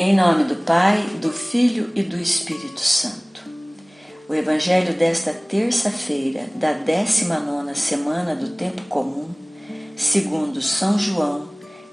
Em nome do Pai, do Filho e do Espírito Santo. O Evangelho desta terça-feira, da 19 semana do Tempo Comum, segundo São João,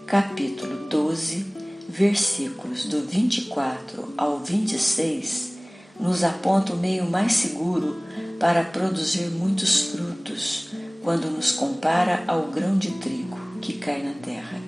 capítulo 12, versículos do 24 ao 26, nos aponta o meio mais seguro para produzir muitos frutos quando nos compara ao grão de trigo que cai na terra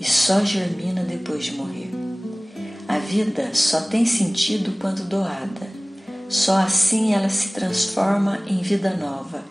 e só germina depois de morrer. A vida só tem sentido quando doada. Só assim ela se transforma em vida nova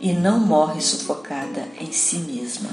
e não morre sufocada em si mesma.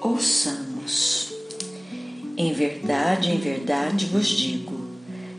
Ouçamos. Em verdade, em verdade vos digo: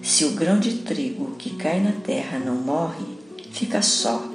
se o grão de trigo que cai na terra não morre, fica só,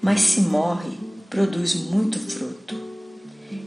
mas se morre, produz muito fruto.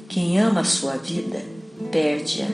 Quem ama a sua vida, perde-a,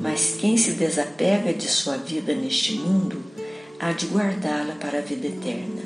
mas quem se desapega de sua vida neste mundo, há de guardá-la para a vida eterna.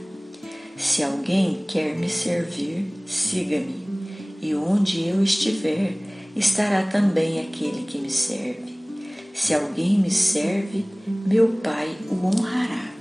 Se alguém quer me servir, siga-me, e onde eu estiver, estará também aquele que me serve. Se alguém me serve, meu Pai o honrará.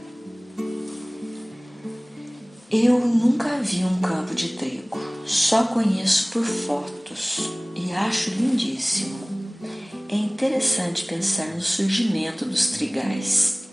Eu nunca vi um campo de trigo, só conheço por fotos e acho lindíssimo. É interessante pensar no surgimento dos trigais.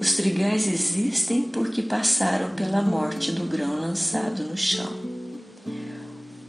Os trigais existem porque passaram pela morte do grão lançado no chão.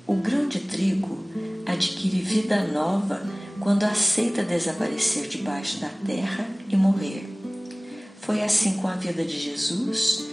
O grão de trigo adquire vida nova quando aceita desaparecer debaixo da terra e morrer. Foi assim com a vida de Jesus,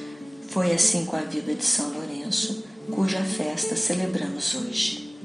foi assim com a vida de São Lourenço, cuja festa celebramos hoje.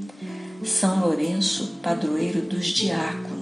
São Lourenço, padroeiro dos diáconos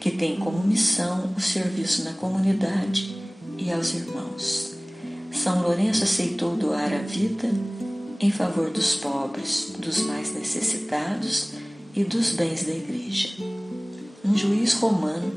que tem como missão o serviço na comunidade e aos irmãos. São Lourenço aceitou doar a vida em favor dos pobres, dos mais necessitados e dos bens da igreja. Um juiz romano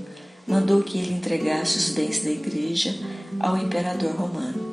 mandou que ele entregasse os bens da igreja ao imperador romano.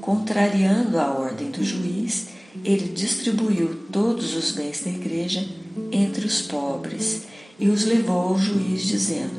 Contrariando a ordem do juiz, ele distribuiu todos os bens da igreja entre os pobres e os levou ao juiz, dizendo: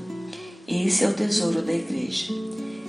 Esse é o tesouro da igreja.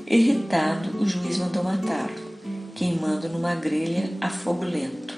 Irritado, o juiz mandou matá-lo, queimando numa grelha a fogo lento.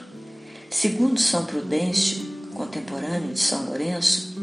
Segundo São Prudêncio, contemporâneo de São Lourenço,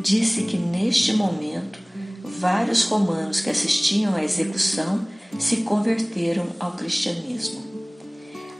disse que neste momento vários romanos que assistiam à execução se converteram ao cristianismo.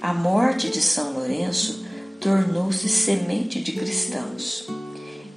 A morte de São Lourenço tornou-se semente de cristãos.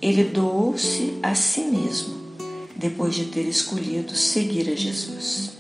Ele doou-se a si mesmo, depois de ter escolhido seguir a Jesus.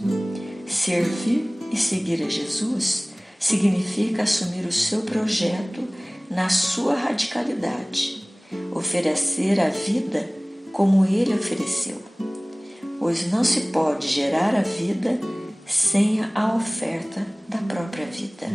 Servir e seguir a Jesus significa assumir o seu projeto na sua radicalidade, oferecer a vida como ele ofereceu, pois não se pode gerar a vida sem a oferta da própria vida.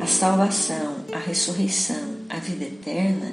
A salvação, a ressurreição, a vida eterna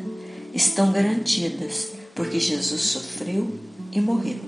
estão garantidas, porque Jesus sofreu e morreu.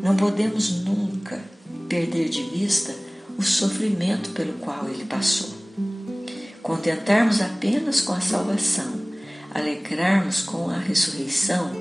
Não podemos nunca perder de vista o sofrimento pelo qual ele passou. Contentarmos apenas com a salvação, alegrarmos com a ressurreição,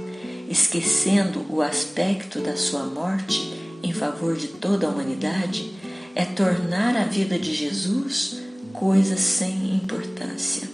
esquecendo o aspecto da sua morte em favor de toda a humanidade, é tornar a vida de Jesus coisa sem importância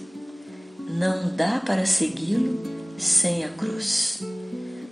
não dá para segui-lo sem a cruz.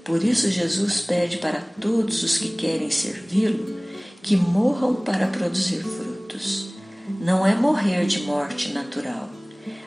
Por isso, Jesus pede para todos os que querem servi-lo que morram para produzir frutos. Não é morrer de morte natural,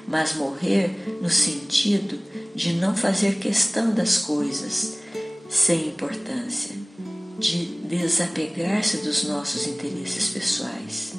mas morrer no sentido de não fazer questão das coisas sem importância, de desapegar-se dos nossos interesses pessoais.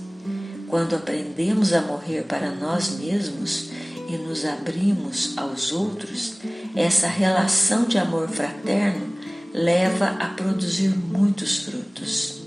Quando aprendemos a morrer para nós mesmos, e nos abrimos aos outros, essa relação de amor fraterno leva a produzir muitos frutos.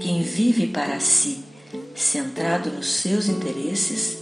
Quem vive para si, centrado nos seus interesses,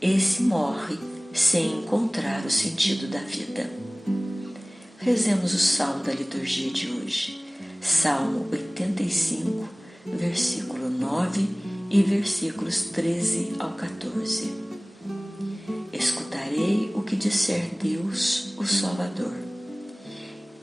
esse morre sem encontrar o sentido da vida. Rezemos o salmo da liturgia de hoje, Salmo 85, versículo 9 e versículos 13 ao 14 farei o que disser Deus, o Salvador.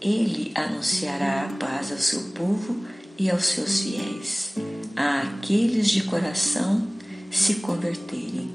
Ele anunciará a paz ao seu povo e aos seus fiéis, a aqueles de coração se converterem.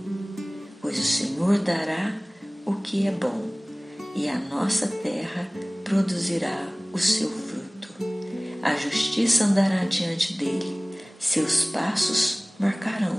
Pois o Senhor dará o que é bom, e a nossa terra produzirá o seu fruto. A justiça andará diante dele, seus passos marcarão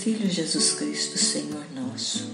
Filho Jesus Cristo, Senhor nosso,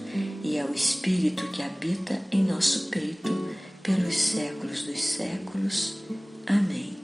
e ao Espírito que habita em nosso peito pelos séculos dos séculos. Amém.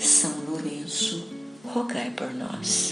São Lourenço, rogai por nós.